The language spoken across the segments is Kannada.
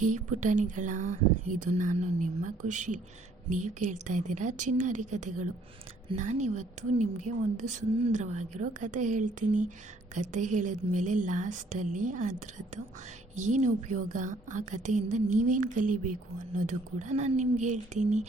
ಹೇ ಪುಟಾಣಿಗಳ, ಇದು ನಾನು ನಿಮ್ಮ ಖುಷಿ. ನೀವು ಕೇಳ್ತಾ ಇದ್ದೀರಾ ಚಿನ್ನಾರಿ ಕಥೆಗಳು. ನಾನಿವತ್ತು ನಿಮಗೆ ಒಂದು ಸುಂದರವಾಗಿರೋ ಕತೆ ಹೇಳ್ತೀನಿ. ಕತೆ ಹೇಳಿದ್ಮೇಲೆ ಲಾಸ್ಟಲ್ಲಿ ಅದರದ್ದು ಏನು ಉಪಯೋಗ? ಆ ಕಥೆಯಿಂದ ನೀವೇನು ಕಲಿಬೇಕು ಅನ್ನೋದು ಕೂಡ ನಾನು ನಿಮ್ಗೆ ಹೇಳ್ತೀನಿ.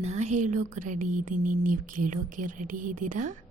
ನಾ ಹೇಳೋಕೆ ರೆಡಿ ಇದ್ದೀನಿ ನೀವು ಕೇಳೋಕ್ಕೆ ರೆಡಿ ಇದ್ದೀರಾ